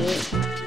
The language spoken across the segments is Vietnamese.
it.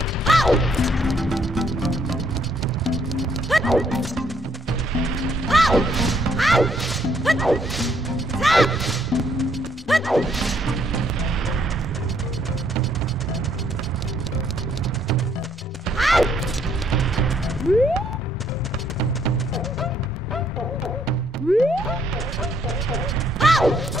Hit!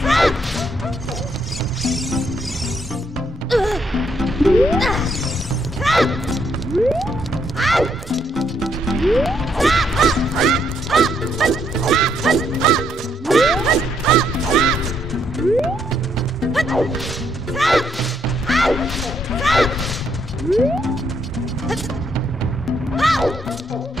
Au!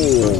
Ooh.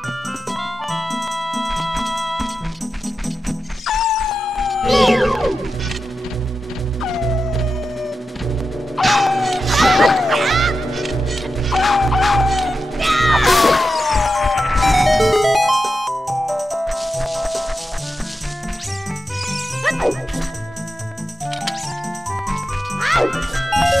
Tchau.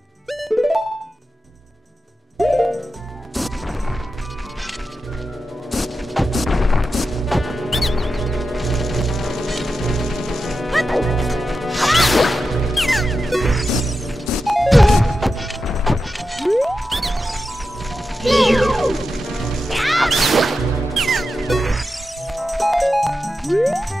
Música